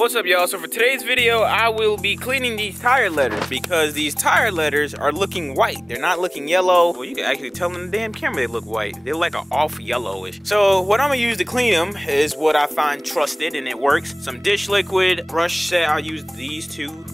What's up y'all? So for today's video, I will be cleaning these tire letters because these tire letters are looking white. They're not looking yellow. Well, you can actually tell in the damn camera they look white. They're like an off yellowish. So what I'm gonna use to clean them is what I find trusted and it works. Some dish liquid, brush set, I'll use these two.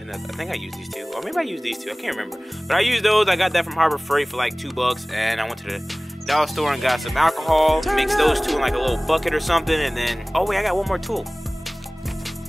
And I think I use these two. Or maybe I use these two, I can't remember. But I use those, I got that from Harbor Freight for like two bucks and I went to the dollar store and got some alcohol, mix those two in like a little bucket or something, and then, oh wait, I got one more tool.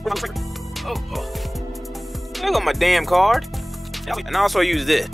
Oh, oh. There go my damn card. And also use this.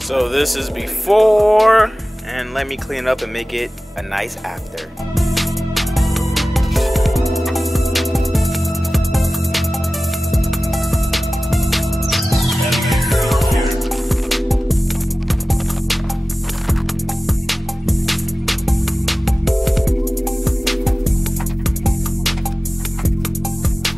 So this is before, and let me clean up and make it a nice after.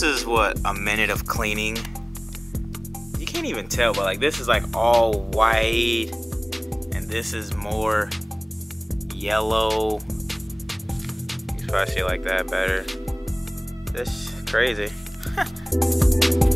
This is what a minute of cleaning. You can't even tell, but like this is like all white, and this is more yellow. You probably like that better. This crazy.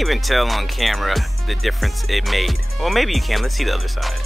even tell on camera the difference it made. Well, maybe you can. Let's see the other side.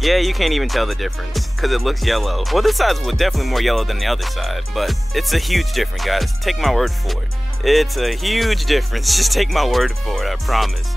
Yeah, you can't even tell the difference because it looks yellow. Well, this side's definitely more yellow than the other side, but it's a huge difference, guys. Take my word for it. It's a huge difference. Just take my word for it, I promise.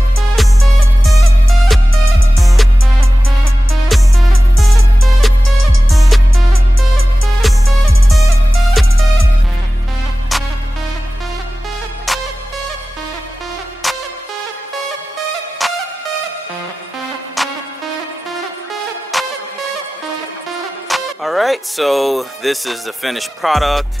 Right, so this is the finished product.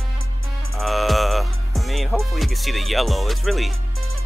Uh, I mean, hopefully you can see the yellow. It's really,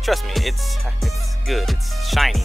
trust me, it's it's good. It's shiny.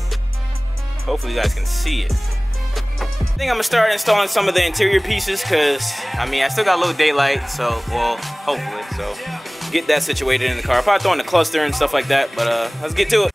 Hopefully you guys can see it. I think I'm gonna start installing some of the interior pieces because, I mean, I still got a little daylight, so, well, hopefully, so get that situated in the car. Probably throw in the cluster and stuff like that, but uh, let's get to it.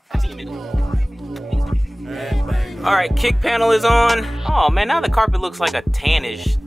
All right, kick panel is on. Oh man, now the carpet looks like a tannish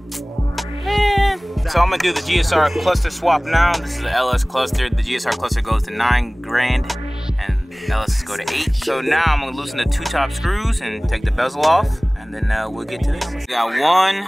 So I'm gonna do the GSR cluster swap now. This is the LS cluster. The GSR cluster goes to nine grand and LS go to eight. So now I'm gonna loosen the two top screws and take the bezel off and then uh, we'll get to this. We got one,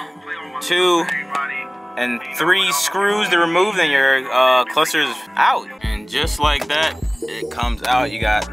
two, and three screws to remove, then your uh, cluster is out. And just like that, it comes out. You got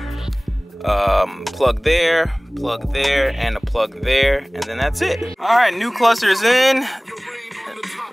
um, plug there, plug there, and a plug there, and then that's it. All right, new cluster is in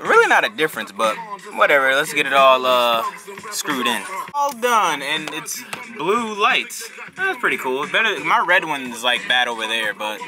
really not a difference, but whatever. Let's get it all uh, screwed in. All done, and it's blue lights. That's pretty cool. Better. My red one's like bad over there, but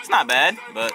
it's not bad. But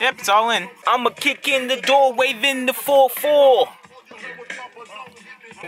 yep, it's all in. I'ma kick in the door, waving the 4-4.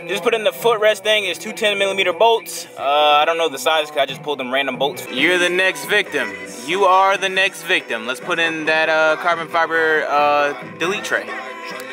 Just put in the footrest thing. It's two 10 millimeter bolts. Uh, I don't know the size because I just pulled them random bolts. You're the next victim. You are the next victim. Let's put in that uh, carbon fiber uh, delete tray.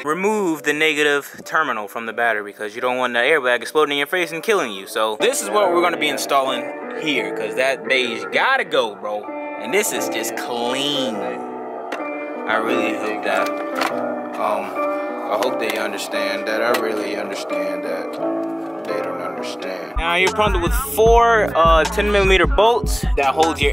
Remove the negative terminal from the battery because you don't want the airbag exploding in your face and killing you. So this is what we're gonna be installing here because that beige gotta go, bro. And this is just clean. I really hope that, um, I hope they understand that. I really understand that they don't understand. Now you're bundled with four uh, 10 millimeter bolts that holds your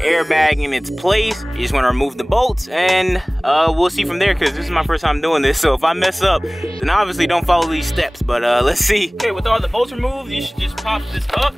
airbag in its place. You just want to remove the bolts and uh, we'll see from there because this is my first time doing this. So if I mess up, then obviously don't follow these steps. But uh, let's see. Okay, with all the bolts removed, you should just pop this up.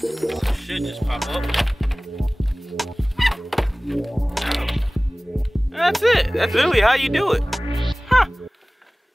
It should just pop up. That's it. That's literally how you do it.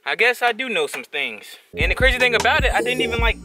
I guess I do know some things. And the crazy thing about it, I didn't even like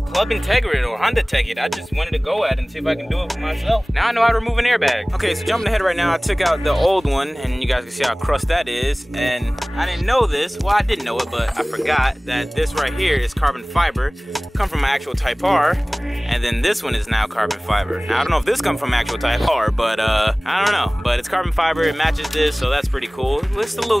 Club Integra or Honda Tech it. I just wanted to go at it and see if I can do it for myself. Now I know how to remove an airbag. Okay, so jumping ahead right now, I took out the old one and you guys can see how crust that is. And I didn't know this, well I didn't know it, but I forgot that this right here is carbon fiber. Come from my actual Type R. And then this one is now carbon fiber. Now I don't know if this come from actual Type R, but uh, I don't know. But it's carbon fiber, it matches this, so that's pretty cool. List the little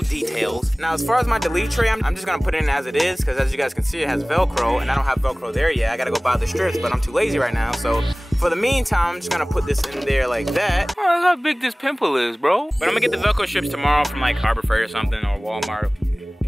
details. Now as far as my delete tray, I'm, I'm just gonna put it in as it is, because as you guys can see, it has Velcro, and I don't have Velcro there yet. I gotta go buy the strips, but I'm too lazy right now. So for the meantime, I'm just gonna put this in there like that. Oh, look how big this pimple is, bro. But I'm gonna get the Velcro strips tomorrow from like Harbor Freight or something, or Walmart,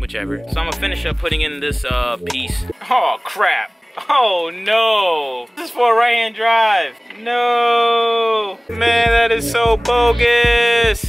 whichever. So I'm gonna finish up putting in this uh, piece. Oh, crap. Oh no! This is for a right-hand drive. No! Man, that is so bogus!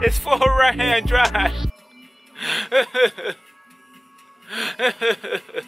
It's for a right-hand drive.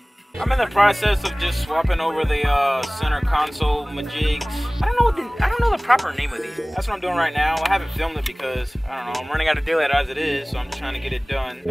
I'm in the process of just swapping over the uh, center console majigs. I don't know what the, I don't know the proper name of these. That's what I'm doing right now. I haven't filmed it because I don't know. I'm running out of daylight as it is, so I'm just trying to get it done.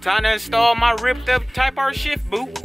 Time to install my ripped up Type R shift boot.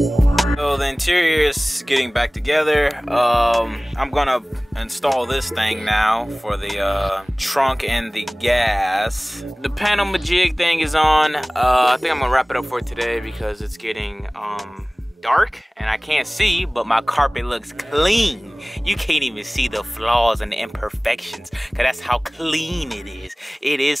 Interior is getting back together. Um, I'm gonna install this thing now for the uh, trunk and the gas. The panel majig thing is on. Uh, I think I'm gonna wrap it up for today because it's getting um, dark and I can't see, but my carpet looks clean. You can't even see the flaws and the imperfections because that's how clean it is. It is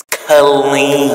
clean.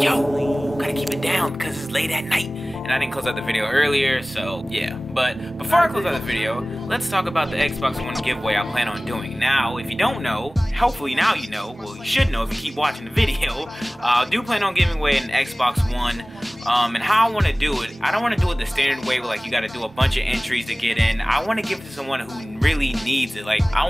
Yo, gotta keep it down because it's late at night and I didn't close out the video earlier, so yeah. But before I close out the video, let's talk about the Xbox One giveaway I plan on doing. Now, if you don't know, hopefully now you know, well you should know if you keep watching the video, uh, I do plan on giving away an Xbox One, um, and how I want to do it, I don't want to do it the standard way where like you got to do a bunch of entries to get in. I want to give it to someone who really needs it. Like, I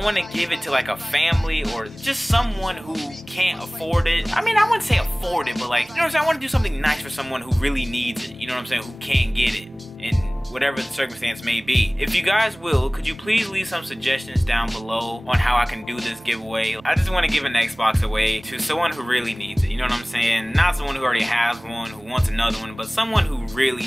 want to give it to like a family or just someone who can't afford it. I mean, I wouldn't say afford it, but like, you know what I'm saying? I want to do something nice for someone who really needs it. You know what I'm saying? Who can't get it. And whatever the circumstance may be. If you guys will, could you please leave some suggestions down below on how I can do this giveaway? I just want to give an Xbox away to someone who really needs it, you know what I'm saying? Not someone who already has one, who wants another one, but someone who really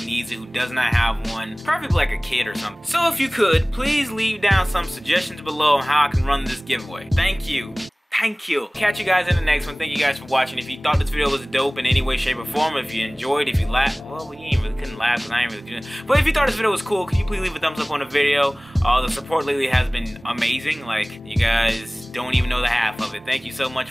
needs it, who does not have one, probably like a kid or something. So if you could, please leave down some suggestions below on how I can run this giveaway. Thank you thank you. Catch you guys in the next one. Thank you guys for watching. If you thought this video was dope in any way, shape, or form, if you enjoyed, if you laughed, well, we ain't really couldn't laugh because I ain't really doing it. But if you thought this video was cool, could you please leave a thumbs up on the video? Uh, the support lately has been amazing. Like, you guys don't even know the half of it. Thank you so much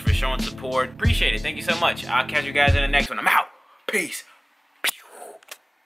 for showing support. Appreciate it. Thank you so much. I'll catch you guys in the next one. I'm out. Peace.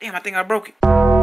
Damn, I think I broke it.